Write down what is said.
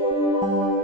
Música